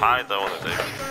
high though on the table.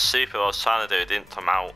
super I was trying to do, it didn't come out.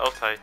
Okay,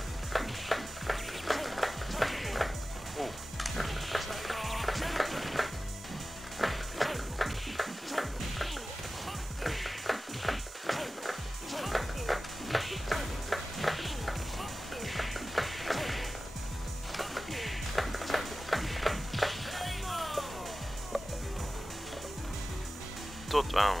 Tot round.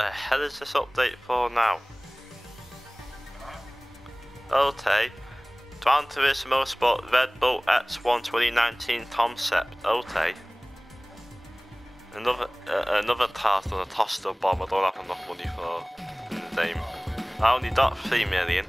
The hell is this update for now? Okay. Gran Turismo Sport Red Bull X1 2019 concept. Okay. Another uh, another task on a toaster bomb I don't have enough money for in the game. I only got 3 million.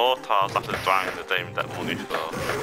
More tasks after driving the game that money.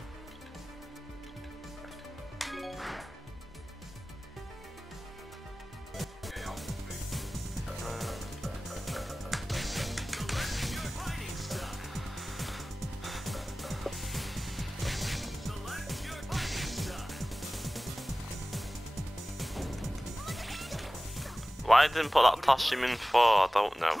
Why didn't put that costume in for? I don't know.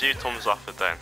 Shoe thumbs off it then.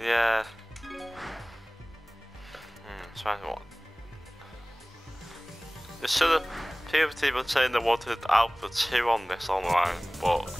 Yeah. Hmm, trying to what? They should have. PFT were saying they wanted Alpha 2 on this online, but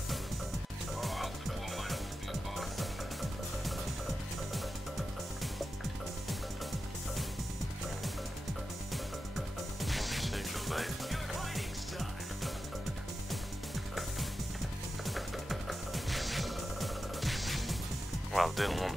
well, didn't want.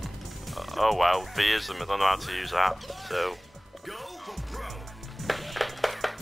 Oh well, V-ism, I don't know how to use that. So.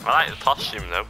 I like the costume though.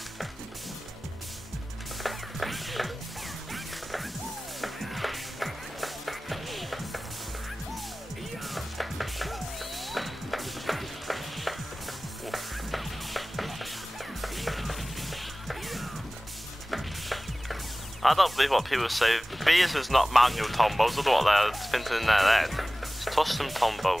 Don't believe what people say. V-ism's not manual combos, I don't know what they're thinking in their head. It's custom combo.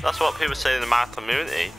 That's what people say in the my community.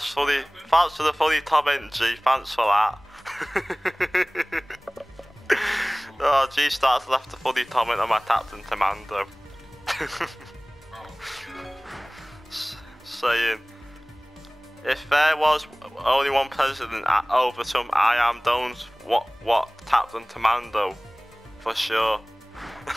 That was funny. Thanks for the funny comment, G. Thanks for that. oh, G starts left a funny comment on my Captain Commando. Saying, if there was only one president over some I am Dones, what, what, Captain Commando, for sure.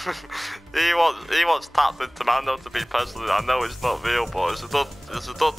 he wants he wants Captain Commando to be president. I know it's not real, but it's a good it's a good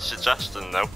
suggestion though.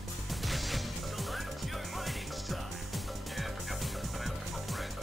Red.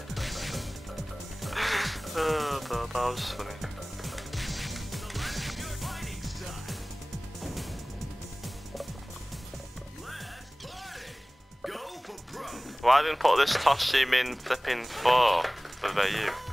Oh, that, that was funny. Why didn't put this costume in flipping four for the you?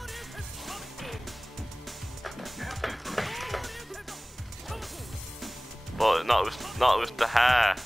But not with not with the hair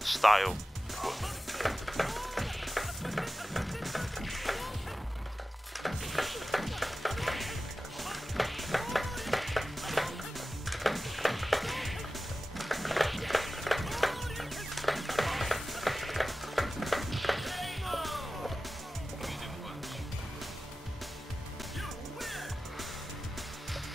style.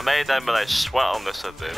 I made them but I sweat on this, I did.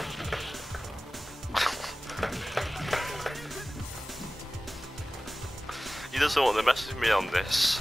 he doesn't want to message me on this.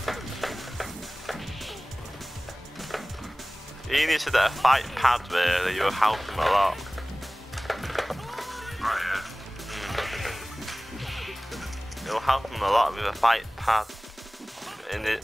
He needs to get a fight pad really, you'll help him a lot. Oh yeah. It'll help him a lot with a fight pad in it.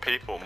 People,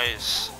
Nice.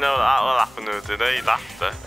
Know that will happen though, did they? After.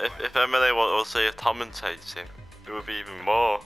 If if, Emily was, was here commentating, it would be even more.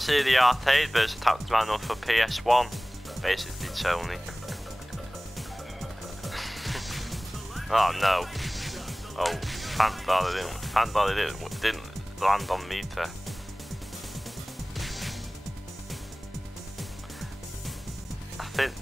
It's- It's the arcade version of Tactics Manual for PS1, basically, Tony. oh no. Oh, thank God it didn't, thank God it didn't, didn't land on me there. I think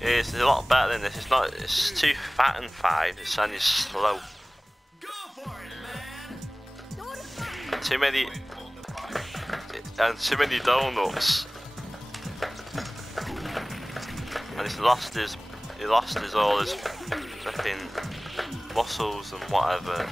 it's a lot better than this. It's not. It's too fat and five. It's only slow. Go for it, man. Too many and too many donuts. And he's lost his. He lost his all his fucking muscles and whatever.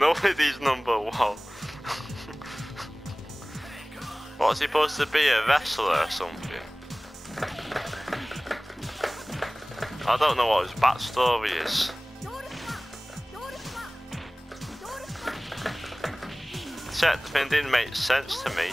Nobody's number one. What's he supposed to be, a wrestler or something? I don't know what his backstory is. Except the thing didn't make sense to me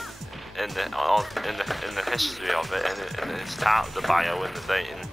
in the in the in the history of it and in, in his character bio in the dating.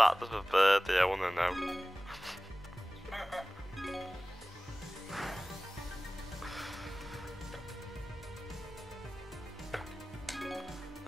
Actor for Birdie? I want to know.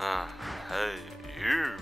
Ah, hey, you.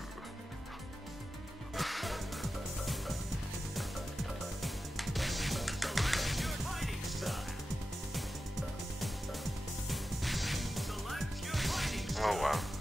Oh wow.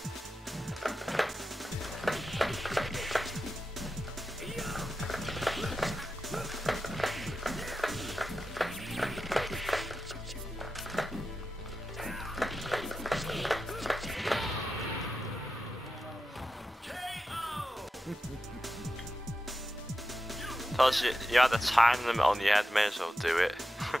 Tells you you had a time limit on your head, may as well do it.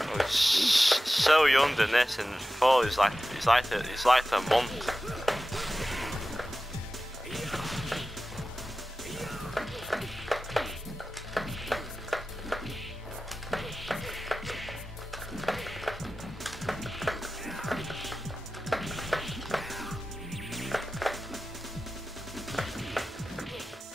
Oh, so young in this, and four is like it's like a, he's like a month.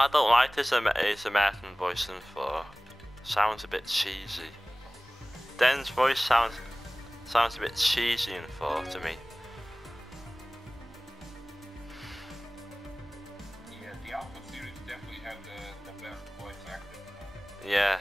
I don't like his, Am- his American voice in four. Sounds a bit cheesy. Den's voice sounds sounds a bit cheesy in four to me. Yeah, the Alpha series definitely had the, the best voice acting. Yeah.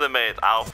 When they have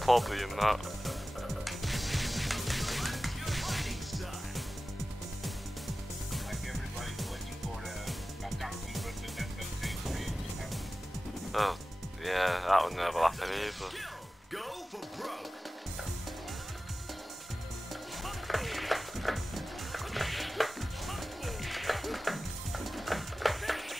Probably not.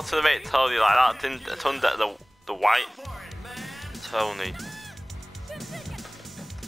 Make Tony like that, didn't the the white. Tony.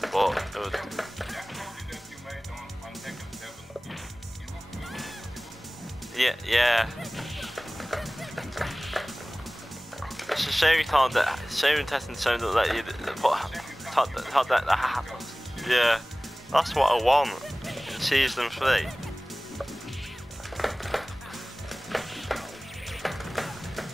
But it was, That copy that you made on, on Tekken 7, you, you look good. You look yeah, yeah. It's a shame you can't, that- shame in testing that let you put, that, that, that, yeah. That's what I want season three.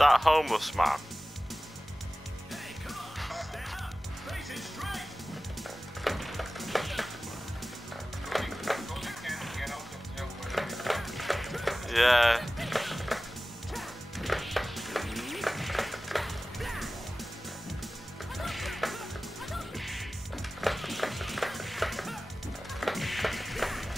That homeless man?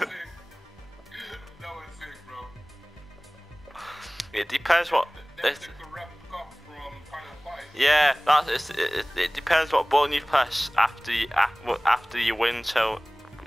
that was sick, bro. It depends what. The. Yeah, that's it, it, it. depends what button you press after you after you win. So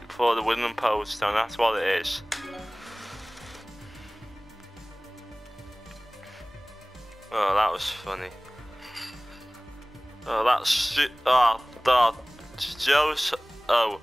for the winning post, and that's what it is. Oh, that was funny. Oh, that's oh, the Joe's. Oh,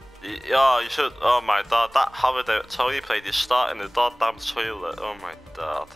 oh, you should. Oh my god, that holiday that Tony played, you start in the goddamn toilet. Oh my god.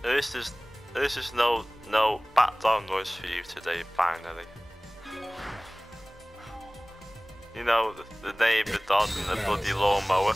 This is. This is no no background noise for you today, finally. You know, the, the neighbour dog and the bloody lawnmower.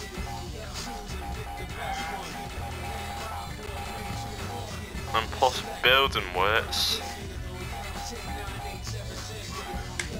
And plus building works.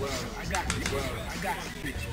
Well, I got you. Well, I got the picture.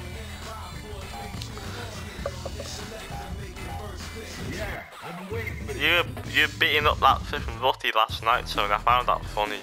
Yeah, I've been waiting for this. You you beating up that flipping Rutty last night, so I found that funny.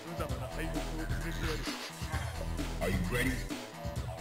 Are you ready?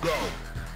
Go.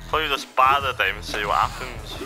Probably just buy the game and see what happens.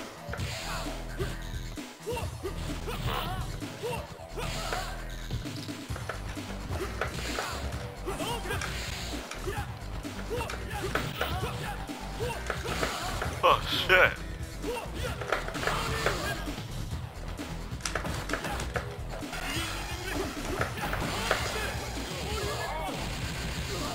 Oh shit.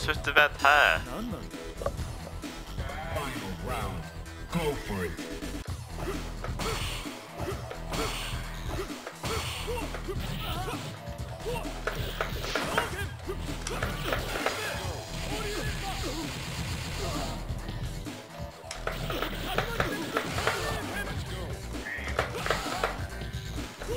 What's with the red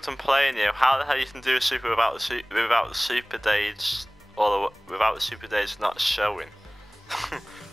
people were you how the hell you can do a super without the without the super days or the, without the super days not showing.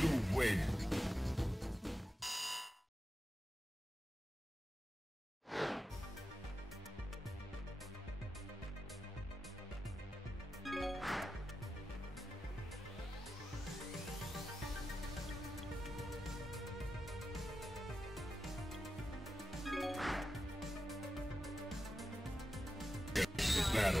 Battle.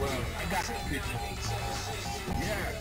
Well, I got the picture. Yeah.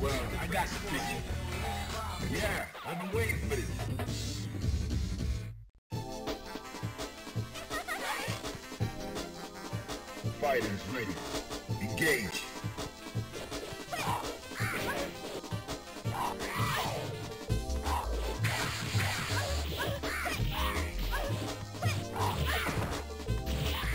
Well, I got the picture. Yeah,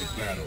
Battle.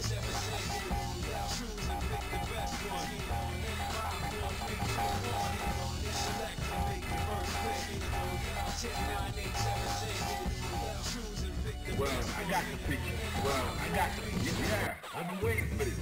Well, I got the picture. Well, I got the picture. Yeah, I've been waiting for this.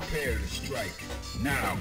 Prepare to strike. Now.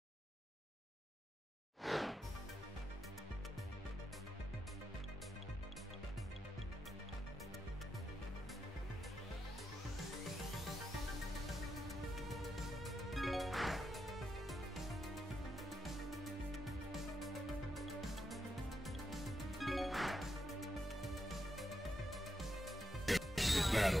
Battle.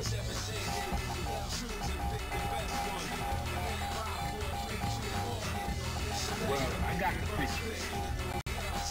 Well, I got the picture.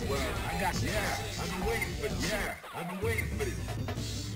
Well, I got yeah. I've been waiting for this. Yeah, I've been waiting for this.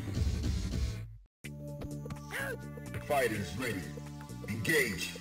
The fight is ready. Engage.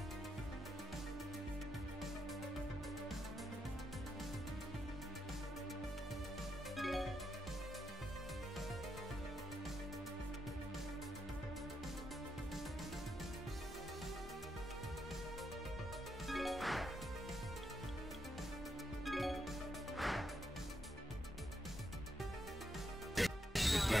Well,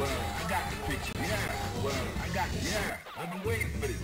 I got the picture. Yeah. Well, I got yeah. I've been waiting for this.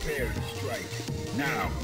Prepare to strike. Now.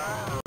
Wow.